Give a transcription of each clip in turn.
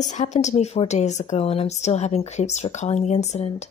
This happened to me four days ago, and I'm still having creeps recalling the incident.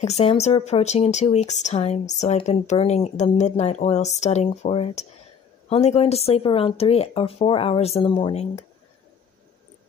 Exams are approaching in two weeks' time, so I've been burning the midnight oil studying for it, only going to sleep around three or four hours in the morning.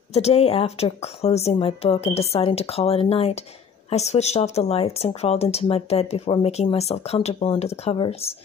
The day after closing my book and deciding to call it a night, I switched off the lights and crawled into my bed before making myself comfortable under the covers.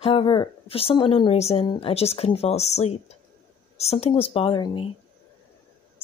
However, for some unknown reason, I just couldn't fall asleep. Something was bothering me.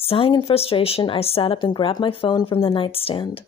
Sighing in frustration, I sat up and grabbed my phone from the nightstand.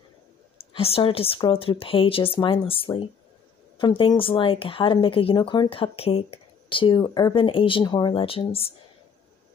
I started to scroll through pages mindlessly, from things like how to make a unicorn cupcake to urban Asian horror legends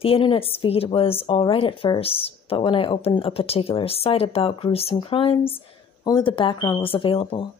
the internet speed was all right at first, but when I opened a particular site about gruesome crimes, only the background was available.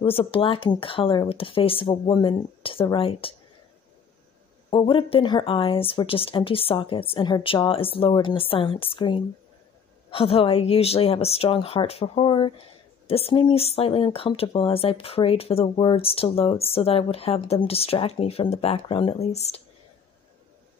It was a black in color with the face of a woman to the right. What would have been her eyes were just empty sockets, and her jaw is lowered in a silent scream. Although I usually have a strong heart for horror, this made me slightly uncomfortable as I prayed for the words to load so that I would have them distract me from the background at least.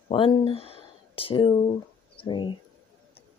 One, two, three.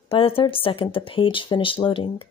By the third second, the page finished loading.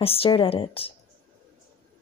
I stared at it.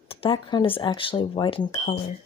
The background is actually white in color.